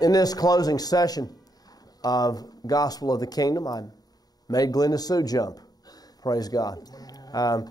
In this closing session of Gospel of the Kingdom, I made Glenda Sue jump. Praise God. Um,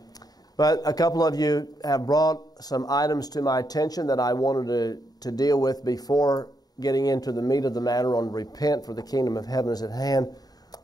but a couple of you have brought some items to my attention that I wanted to, to deal with before getting into the meat of the matter on repent, for the kingdom of heaven is at hand.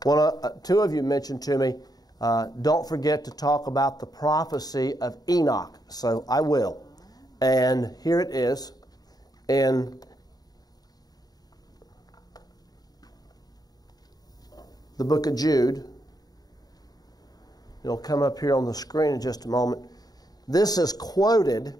One, uh, two of you mentioned to me, uh, don't forget to talk about the prophecy of Enoch. So I will. And here it is in the book of Jude. It'll come up here on the screen in just a moment. This is quoted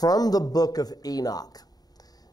from the book of Enoch.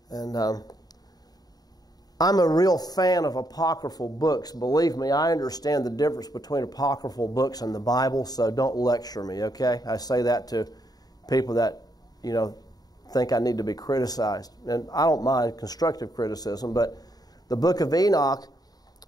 And um, I'm a real fan of apocryphal books. Believe me, I understand the difference between apocryphal books and the Bible, so don't lecture me, okay? I say that to people that, you know, think I need to be criticized. And I don't mind constructive criticism, but the book of Enoch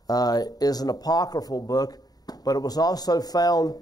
uh, is an apocryphal book, but it was also found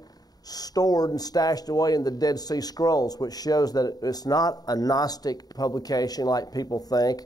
stored and stashed away in the Dead Sea Scrolls, which shows that it's not a Gnostic publication like people think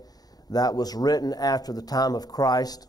that was written after the time of Christ,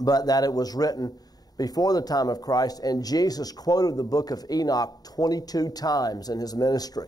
but that it was written before the time of Christ. And Jesus quoted the book of Enoch 22 times in his ministry.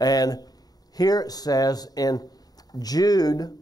And here it says in Jude,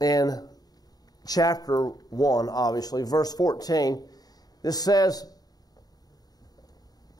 in chapter 1, obviously, verse 14, this says,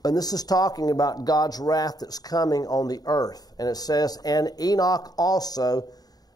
and this is talking about God's wrath that's coming on the earth. And it says, And Enoch also,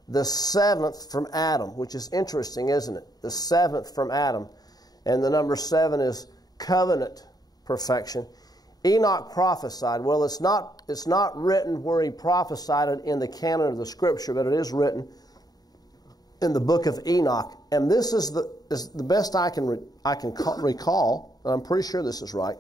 the seventh from Adam, which is interesting, isn't it? The seventh from Adam. And the number seven is covenant perfection. Enoch prophesied. Well, it's not, it's not written where he prophesied it in the canon of the scripture, but it is written in the book of Enoch, and this is the, is the best I can, re, I can recall, and I'm pretty sure this is right.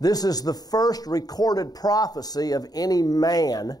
This is the first recorded prophecy of any man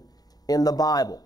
in the Bible.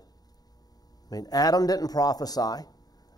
I mean, Adam didn't prophesy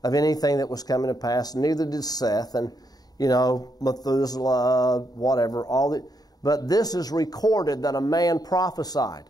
of anything that was coming to pass, neither did Seth, and, you know, Methuselah, whatever, all the, but this is recorded that a man prophesied.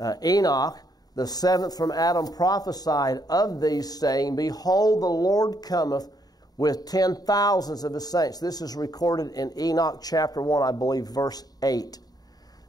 Uh, Enoch the seventh from Adam prophesied of these, saying, Behold, the Lord cometh with ten thousands of his saints. This is recorded in Enoch chapter 1, I believe, verse 8.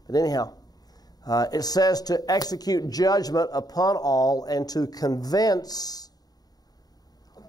But anyhow, uh, it says to execute judgment upon all and to convince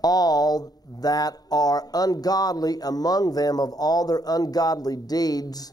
all that are ungodly among them of all their ungodly deeds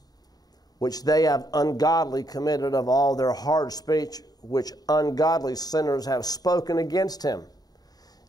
which they have ungodly committed of all their hard speech which ungodly sinners have spoken against him.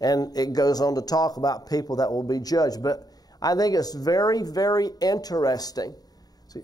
And it goes on to talk about people that will be judged. But I think it's very, very interesting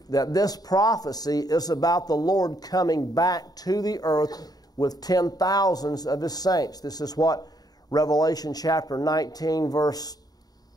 that this prophecy is about the Lord coming back to the earth with ten thousands of his saints. This is what Revelation chapter 19, verse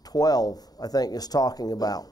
12, I think, is talking about.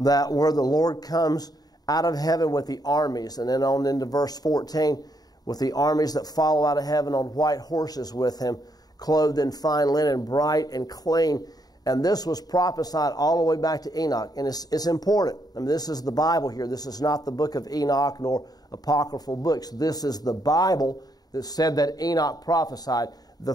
That where the Lord comes out of heaven with the armies. And then on into verse 14, with the armies that follow out of heaven on white horses with him, clothed in fine linen, bright and clean. And this was prophesied all the way back to Enoch. And it's, it's important. I mean, this is the Bible here. This is not the book of Enoch nor apocryphal books. This is the Bible that said that Enoch prophesied. The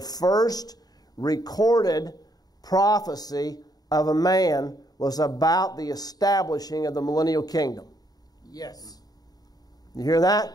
first recorded prophecy of a man was about the establishing of the millennial kingdom. Yes. You hear that?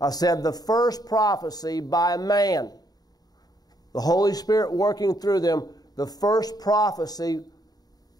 I said the first prophecy by a man, the Holy Spirit working through them, the first prophecy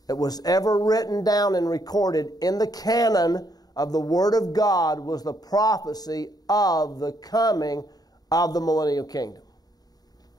that was ever written down and recorded in the canon of the Word of God was the prophecy of the coming of the millennial kingdom.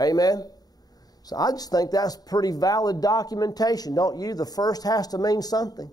Amen? So I just think that's pretty valid documentation, don't you? The first has to mean something.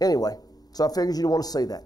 Anyway, so I figured you'd want to see that.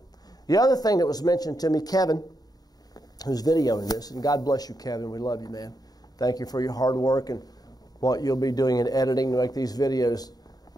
The other thing that was mentioned to me, Kevin, who's videoing this. And God bless you, Kevin. We love you, man. Thank you for your hard work and what you'll be doing in editing to make these videos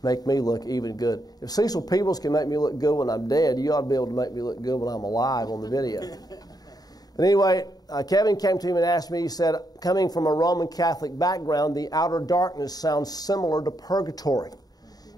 make me look even good. If Cecil Peebles can make me look good when I'm dead, you ought to be able to make me look good when I'm alive on the video. but anyway, uh, Kevin came to me and asked me, he said, coming from a Roman Catholic background, the outer darkness sounds similar to purgatory.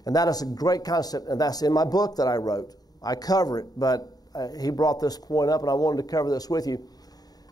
And that is a great concept, and that's in my book that I wrote. I cover it, but uh, he brought this point up, and I wanted to cover this with you.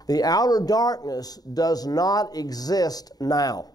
The outer darkness does not exist now.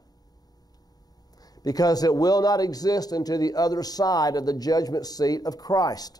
because it will not exist until the other side of the judgment seat of Christ.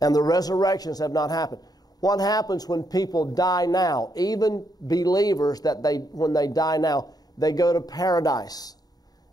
And the resurrections have not happened. What happens when people die now? Even believers that they when they die now, they go to paradise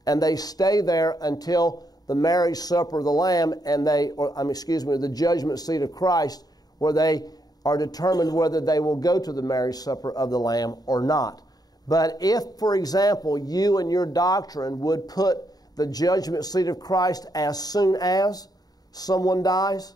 and they stay there until the marriage supper of the Lamb and they or I mean, excuse me, the judgment seat of Christ where they are determined whether they will go to the marriage supper of the Lamb or not. But if, for example, you and your doctrine would put the judgment seat of Christ as soon as someone dies,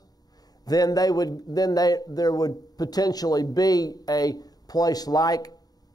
then they would then they there would potentially be a place like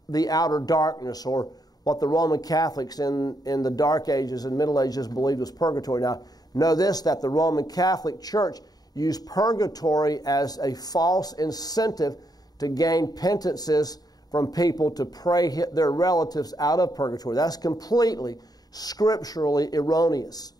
the outer darkness or what the Roman Catholics in, in the Dark Ages and Middle Ages believed was purgatory. Now, know this that the Roman Catholic Church used purgatory as a false incentive to gain penances from people to pray their relatives out of purgatory. That's completely scripturally erroneous.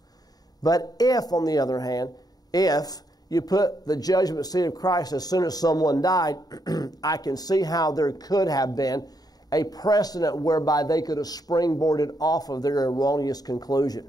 But if, on the other hand, if you put the judgment seat of Christ as soon as someone died, I can see how there could have been a precedent whereby they could have springboarded off of their erroneous conclusion.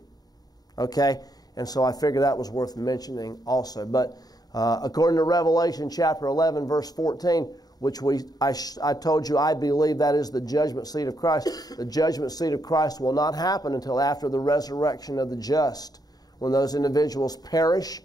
Okay? And so I figured that was worth mentioning also. But uh, according to Revelation chapter 11, verse 14, which we I, I told you I believe that is the judgment seat of Christ. The judgment seat of Christ will not happen until after the resurrection of the just, when those individuals perish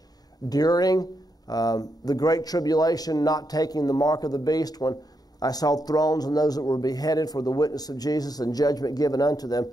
during um, the great tribulation, not taking the mark of the beast. When I saw thrones and those that were beheaded for the witness of Jesus and judgment given unto them.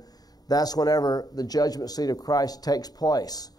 That's whenever the judgment seat of Christ takes place.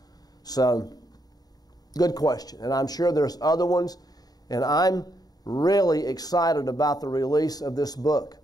So, good question. And I'm sure there's other ones. And I'm really excited about the release of this book.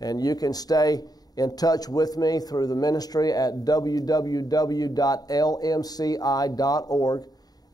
And you can stay in touch with me through the ministry at www.lmci.org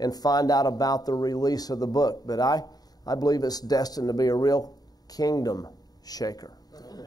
and find out about the release of the book. But I, I believe it's destined to be a real kingdom shaker.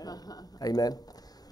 Amen.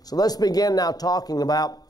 So let's begin now talking about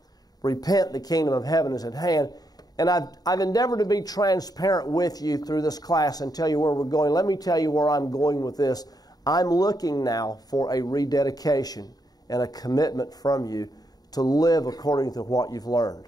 repent, the kingdom of heaven is at hand. And I've, I've endeavored to be transparent with you through this class and tell you where we're going. Let me tell you where I'm going with this. I'm looking now for a rededication and a commitment from you to live according to what you've learned.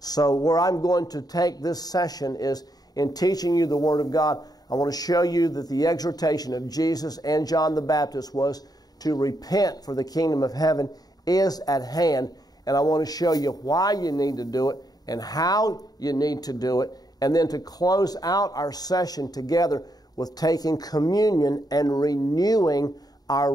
So, where I'm going to take this session is in teaching you the Word of God. I want to show you that the exhortation of Jesus and John the Baptist was to repent for the kingdom of heaven is at hand. And I want to show you why you need to do it and how you need to do it, and then to close out our session together with taking communion and renewing our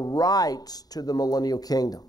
rights to the millennial kingdom.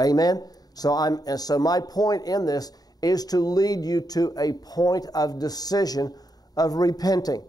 Amen. So I'm and so my point in this is to lead you to a point of decision of repenting,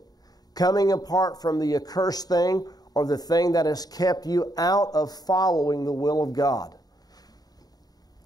coming apart from the accursed thing or the thing that has kept you out of following the will of God.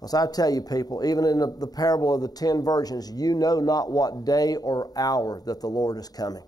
As I tell you, people, even in the, the, parable of the ten virgins, you know not what day or hour that the Lord is coming.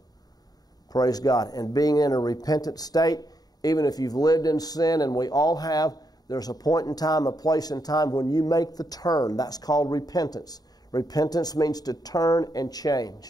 Praise God. And being in a repentant state, even if you've lived in sin, and we all have, there's a point in time, a place in time when you make the turn. That's called repentance. Repentance means to turn and change.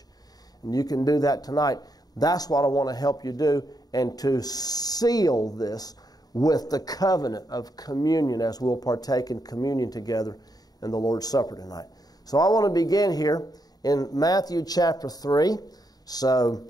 And you can do that tonight. That's what I want to help you do, and to seal this with the covenant of communion as we'll partake in communion together in the Lord's Supper tonight. So I want to begin here in Matthew chapter 3. So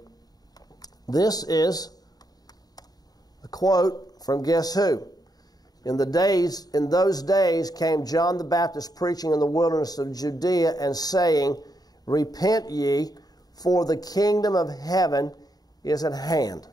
this is a quote from guess who? In the days in those days came John the Baptist preaching in the wilderness of Judea and saying, Repent ye, for the kingdom of heaven is at hand.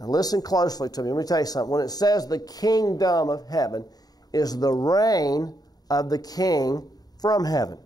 Now listen closely to me. Let me tell you something. When it says the kingdom of heaven is the reign of the king from heaven.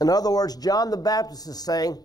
In other words, John the Baptist is saying,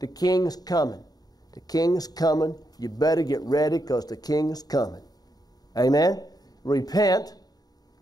the king's coming. The king's coming. You better get ready because the king's coming. Amen? Repent,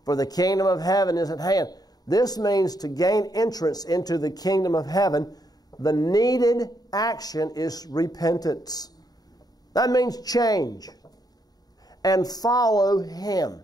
for the kingdom of heaven is at hand. This means to gain entrance into the kingdom of heaven, the needed action is repentance. That means change and follow Him.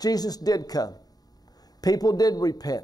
Jesus did come. People did repent.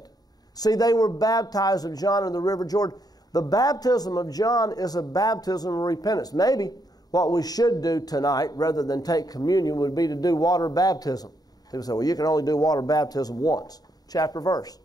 See, they were baptized of John in the River Jordan. The baptism of John is a baptism of repentance. Maybe what we should do tonight, rather than take communion, would be to do water baptism. People say, well, you can only do water baptism once. Chapter verse.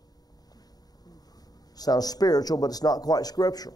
Sounds spiritual, but it's not quite scriptural.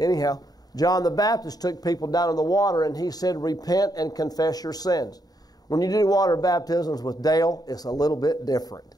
Anyhow, John the Baptist took people down in the water and he said, Repent and confess your sins. When you do water baptisms with Dale, it's a little bit different.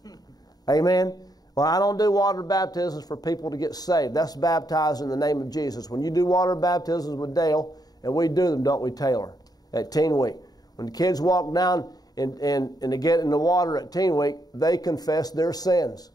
Amen? Well, I don't do water baptisms for people to get saved. That's baptized in the name of Jesus. When you do water baptisms with Dale, and we do them, don't we, Taylor, at teen week? When the kids walk down and, and, and they get in the water at teen week, they confess their sins.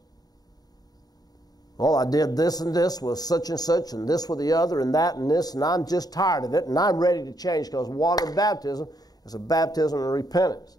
Well, I did this and this with such and such, and this with the other, and that and this, and I'm just tired of it, and I'm ready to change because water baptism is a baptism of repentance.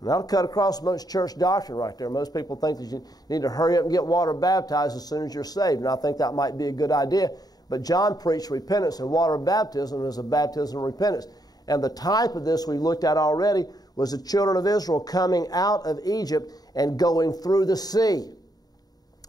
And that'll cut across most church doctrine right there. Most people think that you need to hurry up and get water baptized as soon as you're saved, and I think that might be a good idea. But John preached repentance, and water baptism is a baptism of repentance. And the type of this we looked at already was the children of Israel coming out of Egypt and going through the sea.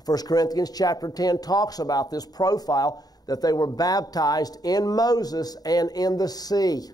1 Corinthians chapter 10 talks about this profile that they were baptized in Moses and in the sea.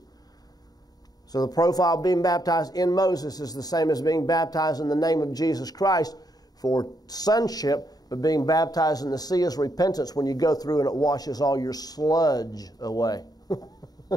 So the profile of being baptized in Moses is the same as being baptized in the name of Jesus Christ for sonship, but being baptized in the sea is repentance when you go through and it washes all your sludge away.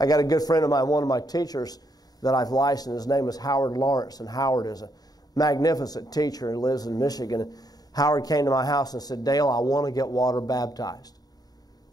I got a good friend of mine, one of my teachers that I've licensed. His name is Howard Lawrence, and Howard is a magnificent teacher and lives in Michigan. Howard came to my house and said, Dale, I want to get water baptized.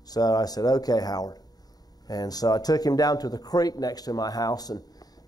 So I said, okay, Howard. And so I took him down to the creek next to my house, and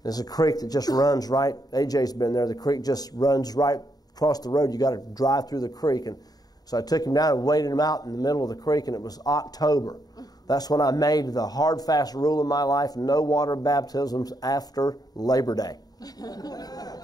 there's a creek that just runs right. AJ's been there. The creek just runs right across the road. You got to drive through the creek. And so I took him down and waded him out in the middle of the creek, and it was October. That's when I made the hard, fast rule in my life no water baptisms after Labor Day.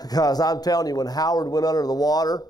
because I'm telling you, when Howard went under the water,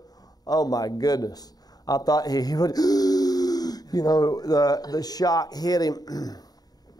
Oh my goodness. I thought he, would, you know, the, the shock hit him.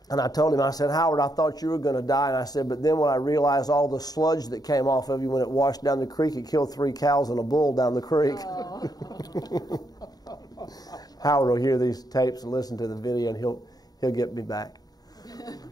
And I told him, I said, Howard, I thought you were going to die. And I said, but then when I realized all the sludge that came off of you when it washed down the creek, it killed three cows and a bull down the creek. Howard will hear these tapes and listen to the video, and he'll, he'll get me back.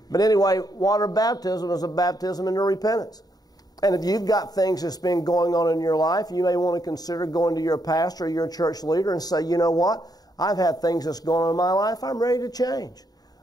but anyway, water baptism is a baptism into repentance. And if you've got things that's been going on in your life, you may want to consider going to your pastor or your church leader and say, you know what? I've had things that's going on in my life. I'm ready to change.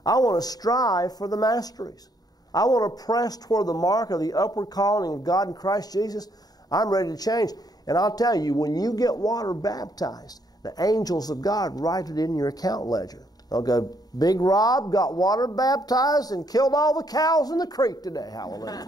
I want to strive for the masteries. I want to press toward the mark of the upward calling of God in Christ Jesus. I'm ready to change. And I'll tell you, when you get water baptized, the angels of God write it in your account ledger. They'll go, Big Rob got water baptized and killed all the cows in the creek today. Hallelujah.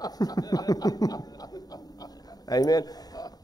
Amen.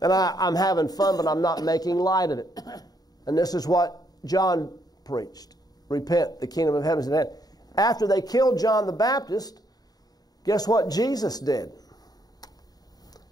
And I, I'm having fun, but I'm not making light of it. And this is what John preached Repent, the kingdom of heaven is at hand. After they killed John the Baptist, guess what Jesus did?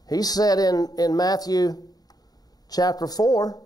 He said in, in Matthew chapter 4,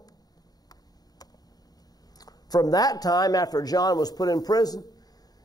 from that time, after John was put in prison,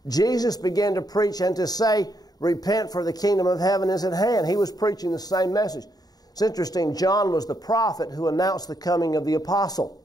Jesus began to preach and to say, Repent, for the kingdom of heaven is at hand. He was preaching the same message. It's interesting, John was the prophet who announced the coming of the apostle.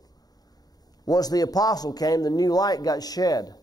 Once the apostle came, the new light got shed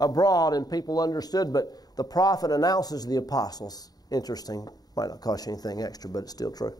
abroad and people understood, but the prophet announces the apostles. Interesting. Might not cost you anything extra, but it's still true.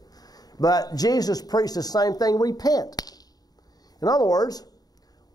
But Jesus preached the same thing repent. In other words,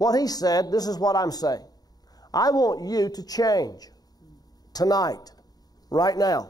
what he said, this is what I'm saying. I want you to change tonight, right now.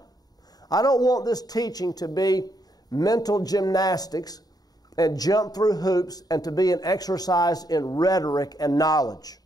I don't want this teaching to be mental gymnastics and jump through hoops and to be an exercise in rhetoric and knowledge.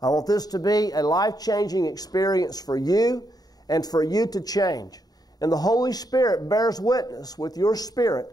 I want this to be a life changing experience for you and for you to change. And the Holy Spirit bears witness with your spirit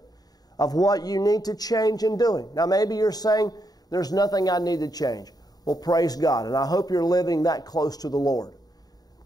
of what you need to change in doing. Now, maybe you're saying, there's nothing I need to change. Well, praise God. And I hope you're living that close to the Lord.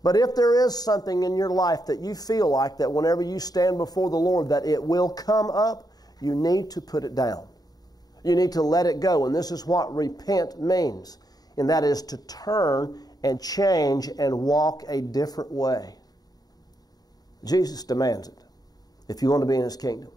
But if there is something in your life that you feel like that whenever you stand before the Lord that it will come up, you need to put it down. You need to let it go. And this is what repent means. And that is to turn and change and walk a different way. Jesus demands it if you want to be in his kingdom.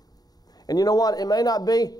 And you know what? It may not be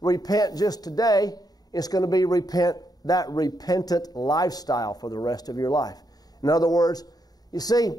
repent just today. It's going to be repent that repentant lifestyle for the rest of your life. In other words, you see,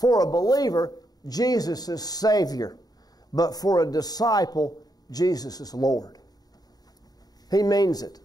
for a believer, Jesus is Savior, but for a disciple, Jesus is Lord. He means it.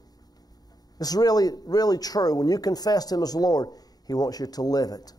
It's really, really true. When you confess Him as Lord, He wants you to live it.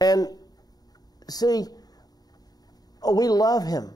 And see, we love Him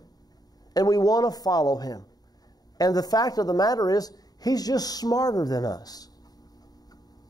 and we want to follow Him. And the fact of the matter is, He's just smarter than us.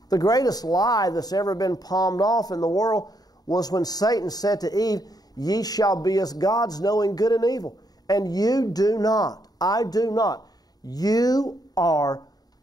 The greatest lie that's ever been palmed off in the world was when Satan said to Eve, Ye shall be as gods, knowing good and evil. And you do not. I do not. You are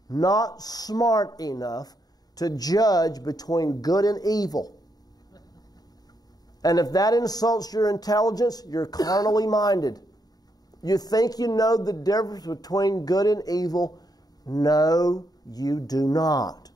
not smart enough to judge between good and evil. And if that insults your intelligence, you're carnally minded. You think you know the difference between good and evil. No, you do not.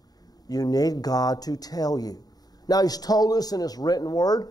You need God to tell you. Now, He's told us in His written word,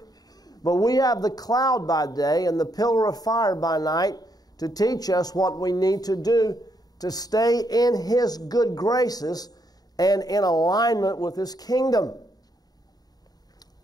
but we have the cloud by day and the pillar of fire by night to teach us what we need to do to stay in His good graces and in alignment with His kingdom.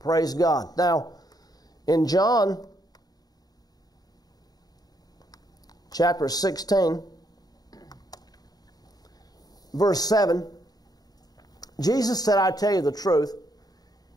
Praise God. Now, in John chapter 16, verse 7, Jesus said, I tell you the truth.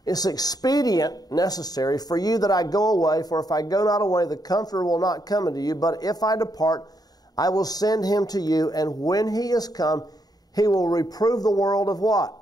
It's expedient, necessary for you that I go away, for if I go not away, the Comforter will not come unto you. But if I depart, I will send him to you, and when he is come, he will reprove the world of what?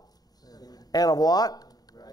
And of what?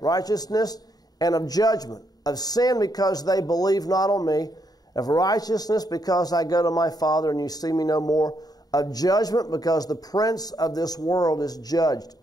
Righteousness and of judgment. Of sin because they believe not on me. Of righteousness because I go to my Father and you see me no more. Of judgment because the prince of this world is judged.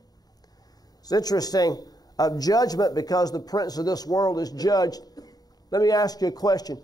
It's interesting. Of judgment because the prince of this world is judged. Let me ask you a question.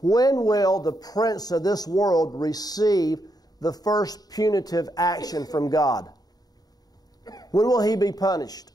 When will the prince of this world receive the first punitive action from God? When will he be punished?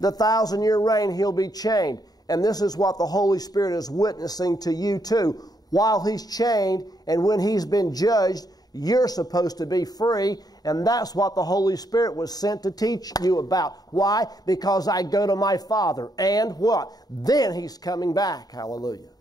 The thousand year reign, he'll be chained. And this is what the Holy Spirit is witnessing to you too. While he's chained and when he's been judged, you're supposed to be free. And that's what the Holy Spirit was sent to teach you about. Why? Because I go to my Father. And what? Then he's coming back. Hallelujah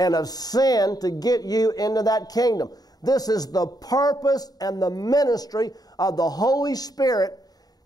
and of sin to get you into that kingdom. This is the purpose and the ministry of the Holy Spirit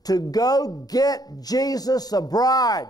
to go get Jesus a bride.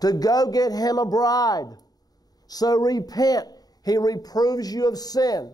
To go get him a bride. So repent. He reproves you of sin.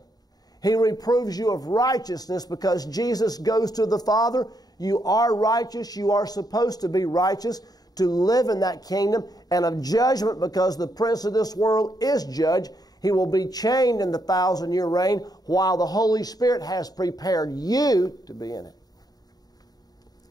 He reproves you of righteousness because Jesus goes to the Father. You are righteous. You are supposed to be righteous to live in that kingdom and of judgment because the prince of this world is judged. He will be chained in the thousand year reign while the Holy Spirit has prepared you to be in it.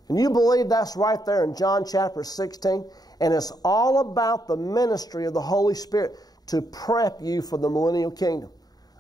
And you believe that's right there in John chapter 16? And it's all about the ministry of the Holy Spirit to prep you for the millennial kingdom.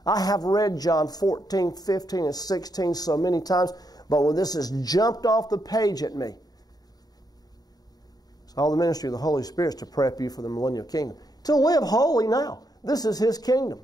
I have read John 14, 15, and 16 so many times, but when this has jumped off the page at me, it's all the ministry of the Holy Spirit to prep you for the millennial kingdom. To live holy now. This is His kingdom.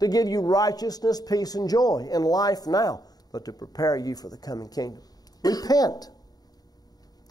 To give you righteousness, peace, and joy in life now, but to prepare you for the coming kingdom. Repent.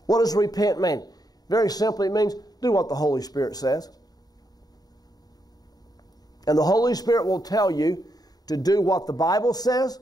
What does repent mean? Very simply, it means do what the Holy Spirit says. And the Holy Spirit will tell you to do what the Bible says,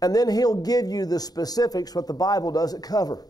and then He'll give you the specifics what the Bible doesn't cover.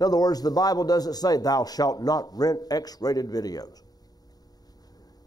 In other words, the Bible doesn't say, Thou shalt not rent X rated videos.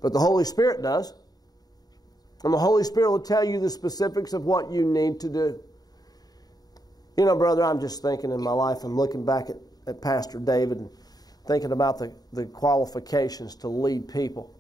But the Holy Spirit does. And the Holy Spirit will tell you the specifics of what you need to do. You know, brother, I'm just thinking in my life, I'm looking back at, at Pastor David and thinking about the, the qualifications to lead people.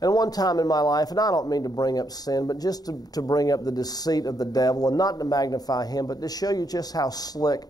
And one time in my life, and I don't mean to bring up sin, but just to, to bring up the deceit of the devil and not to magnify him, but to show you just how slick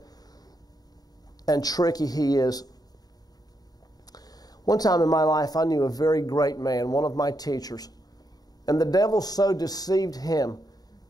and tricky he is. One time in my life, I knew a very great man, one of my teachers, and the devil so deceived him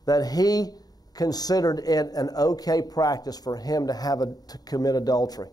that he considered it an okay practice for him to have a, to commit adultery,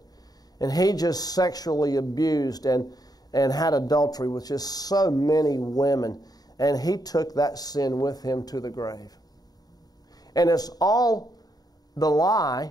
and he just sexually abused and and had adultery with just so many women, and he took that sin with him to the grave. And it's all the lie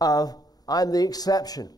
of I'm the exception.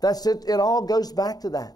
That's it. It all goes back to that.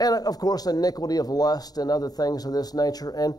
And of course, iniquity of lust and other things of this nature. And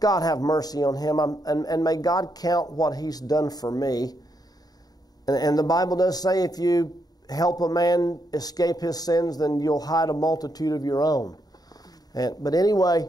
God have mercy on him, I'm, and, and may God count what he's done for me. And, and the Bible does say if you help a man escape his sins, then you'll hide a multitude of your own. And, but anyway,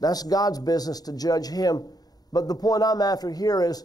that's God's business to judge him. But the point I'm after here is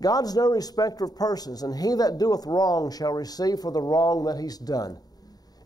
God's no respecter of persons, and he that doeth wrong shall receive for the wrong that he's done.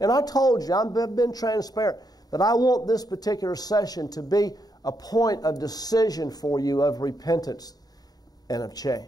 And I told you, I've been transparent, that I want this particular session to be a point of decision for you of repentance and of change.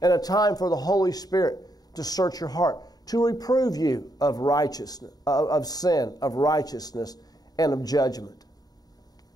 And a time for the Holy Spirit to search your heart, to reprove you of righteousness, of sin, of righteousness, and of judgment.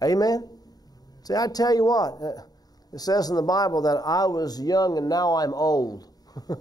Amen? See, I tell you what, uh, it says in the Bible that I was young and now I'm old.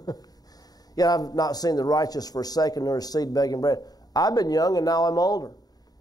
Yet I've not seen the righteous forsaken nor his seed begging bread. I've been young and now I'm older.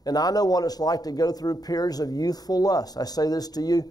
And I know what it's like to go through periods of youthful lust. I say this to you,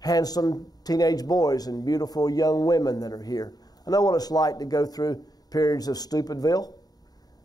handsome teenage boys and beautiful young women that are here. I know what it's like to go through periods of stupidville.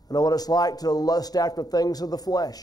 I know what it's like to lust after things of the flesh.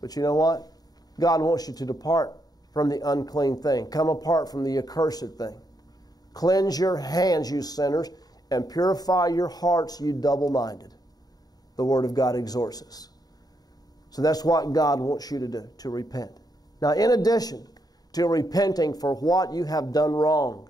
But you know what? God wants you to depart from the unclean thing. Come apart from the accursed thing. Cleanse your hands, you sinners, and purify your hearts, you double minded. The Word of God exhorts us. So that's what God wants you to do, to repent. Now, in addition to repenting for what you have done wrong,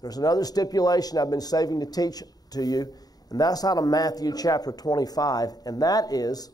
there's another stipulation I've been saving to teach to you, and that's out of Matthew chapter 25, and that is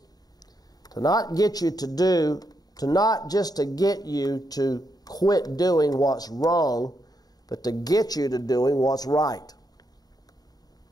to not get you to do to not just to get you to quit doing what's wrong, but to get you to doing what's right.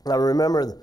I remember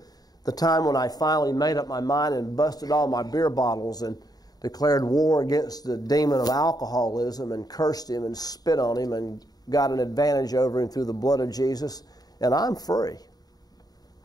the time when I finally made up my mind and busted all my beer bottles and declared war against the demon of alcoholism and cursed him and spit on him and got an advantage over him through the blood of Jesus, and I'm free.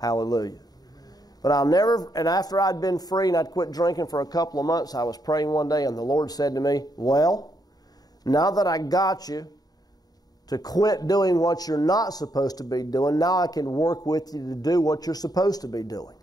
Hallelujah. But I'll never, and after I'd been free and I'd quit drinking for a couple of months, I was praying one day and the Lord said to me, Well, now that I got you to quit doing what you're not supposed to be doing, now I can work with you to do what you're supposed to be doing.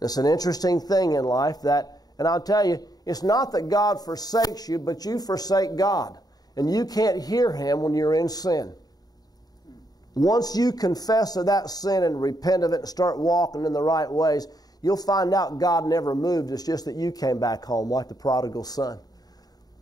It's an interesting thing in life that, and I'll tell you, it's not that God forsakes you, but you forsake God. And you can't hear Him when you're in sin. Once you confess of that sin and repent of it and start walking in the right ways, you'll find out God never moved. It's just that you came back home like the prodigal son.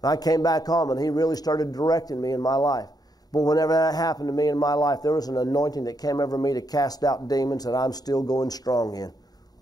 I came back home and He really started directing me in my life. But whenever that happened to me in my life, there was an anointing that came over me to cast out demons that I'm still going strong in.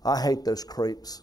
I hate those creeps.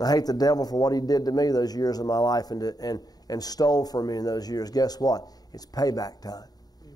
I hate the devil for what he did to me those years of my life and, to, and, and stole from me in those years. Guess what? It's payback time.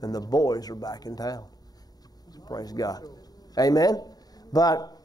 And the boys are back in town. Praise God. Amen. But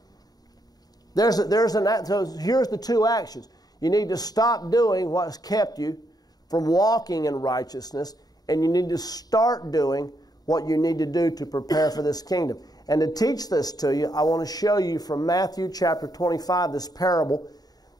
there's a, there's an so here's the two actions. You need to stop doing what's kept you from walking in righteousness, and you need to start doing what you need to do to prepare for this kingdom. And to teach this to you, I want to show you from Matthew chapter 25 this parable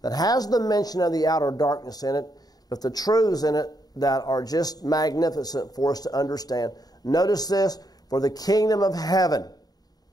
that has the mention of the outer darkness in it, but the truths in it that are just magnificent for us to understand. Notice this for the kingdom of heaven.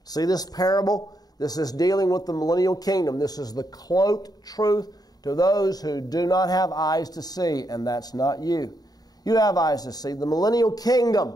See this parable? This is dealing with the millennial kingdom. This is the cloaked truth to those who do not have eyes to see, and that's not you. You have eyes to see. The millennial kingdom.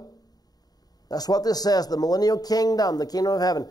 That's what this says. The millennial kingdom, the kingdom of heaven.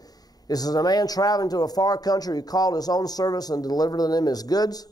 This is a man traveling to a far country who called his own servants and delivered to them his goods.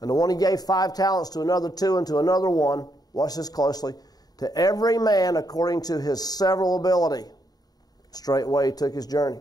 And the one he gave five talents to another two and to another one. Watch this closely to every man according to his several ability. Straightway he took his journey.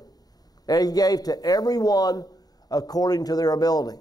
And he gave to every one according to their ability.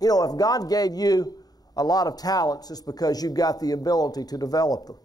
You know, if God gave you a lot of talents, it's because you've got the ability to develop them.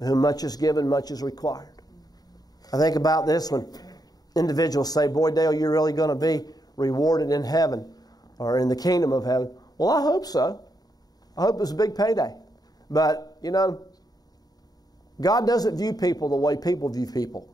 whom much is given, much is required. I think about this when individuals say, Boy, Dale, you're really going to be rewarded in heaven or in the kingdom of heaven. Well, I hope so. I hope it's a big payday. But, you know, God doesn't view people the way people view people.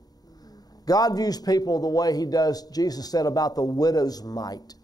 God views people the way He does, Jesus said about the widow's mite.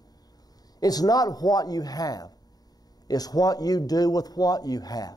It's not what you have, it's what you do with what you have.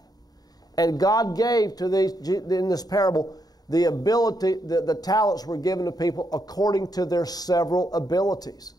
And God gave to these, in this parable, the ability, the, the talents were given to people according to their several abilities.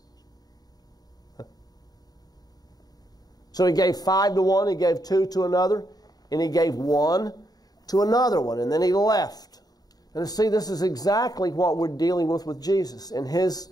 So he gave five to one, he gave two to another, and he gave one to another one, and then he left. And see, this is exactly what we're dealing with with Jesus in his,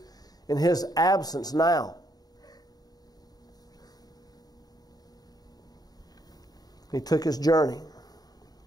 in his absence now. He took his journey.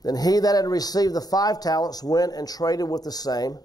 Then he that had received the five talents went and traded with the same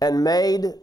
and made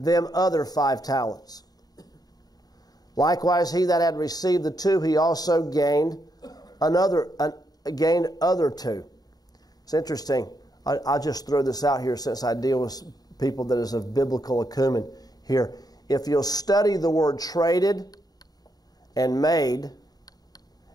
them other five talents. Likewise, he that had received the two, he also gained another, gained other two. It's interesting. I, will just throw this out here since I deal with people that is of biblical acumen here. If you'll study the word traded and made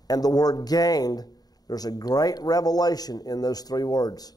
and the word gained, there's a great revelation in those three words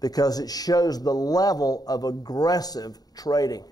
because it shows the level of aggressive trading.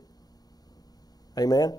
Amen?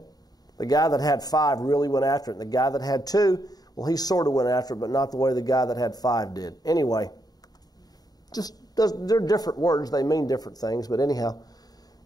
The guy that had five really went after it. The guy that had two, well, he sort of went after it, but not the way the guy that had five did. Anyway, just they're different words. They mean different things, but anyhow.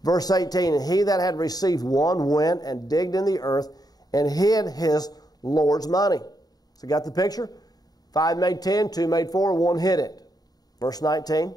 Verse 18, And he that had received one went and digged in the earth and hid his Lord's money. So got the picture? Five made ten, two made four, one hid it. Verse 19,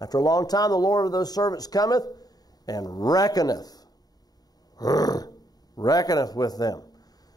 After a long time the Lord of those servants cometh and reckoneth. reckoneth with them.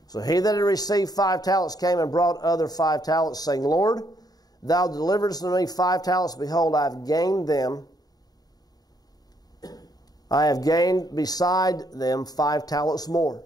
So he that had received five talents came and brought other five talents, saying, Lord, thou deliveredst to me five talents. Behold, I have gained them. I have gained beside them five talents more.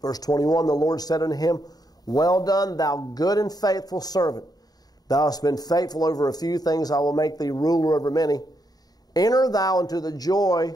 Verse 21 The Lord said unto him, Well done, thou good and faithful servant. Thou hast been faithful over a few things, I will make thee ruler over many. Enter thou into the joy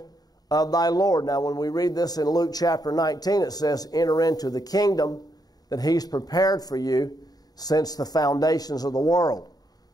of thy Lord. Now, when we read this in Luke chapter 19, it says, Enter into the kingdom that He's prepared for you since the foundations of the world.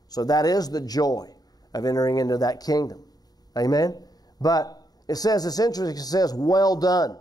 So that is the joy of entering into that kingdom. Amen? But it says, it's interesting, it says, Well done,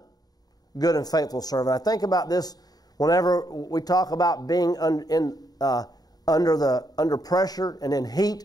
good and faithful servant. I think about this whenever we talk about being un, in, uh, under, the, under pressure and in heat.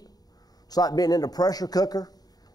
It's like being in a pressure cooker,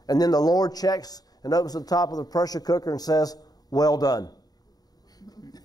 and then the Lord checks and opens the top of the pressure cooker and says, Well done.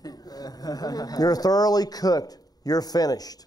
You're thoroughly cooked. You're finished.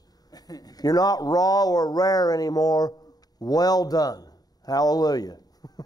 You're not raw or rare anymore. Well done. Hallelujah.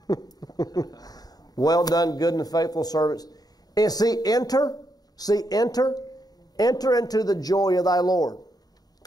well done, good and faithful servants. And see, enter, see, enter, enter into the joy of thy Lord.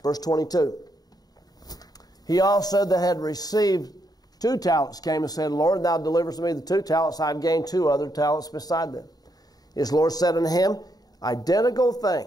Verse 22. He also that had received two talents came and said, Lord, thou deliverest me the two talents. I've gained two other talents beside them. His Lord said unto him, Identical thing.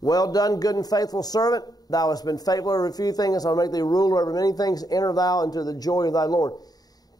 Well done, good and faithful servant. Thou hast been faithful over a few things. I'll make thee ruler over many things. Enter thou into the joy of thy Lord.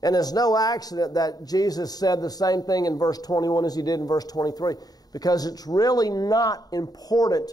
And it's no accident that Jesus said the same thing in verse 21 as he did in verse 23, because it's really not important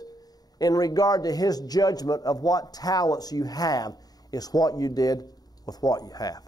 in regard to his judgment of what talents you have. It's what you did with what you have.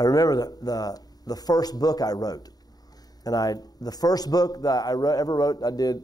I remember the, the, the first book I wrote. And I, the first book that I wrote, ever wrote, I did,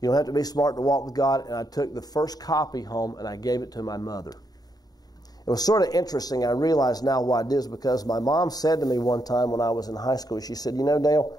you don't have to be smart to walk with God. And I took the first copy home and I gave it to my mother. It was sort of interesting. I realize now why it is because my mom said to me one time when I was in high school, she said, You know, Dale,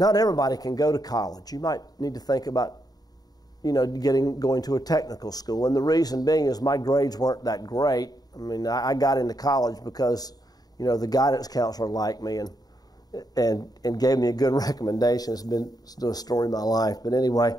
not everybody can go to college. You might need to think about, you know, getting going to a technical school. And the reason being is my grades weren't that great. I mean, I, I got into college because you know, the guidance counselor liked me and and and gave me a good recommendation. It's been a story of my life. But anyway,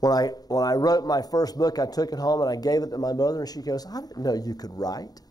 when I when I wrote my first book, I took it home and I gave it to my mother, and she goes, "I didn't know you could write."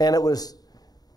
And it was,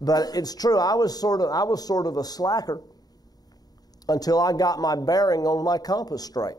but it's true. I was sort of I was sort of a slacker until I got my bearing on my compass straight.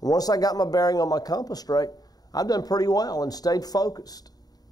once I got my bearing on my compass straight, I've done pretty well and stayed focused.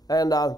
And uh,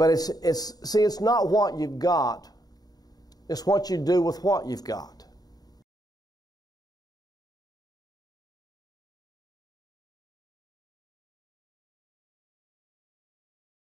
but it's, it's, see, it's not what you've got, it's what you do with what you've got.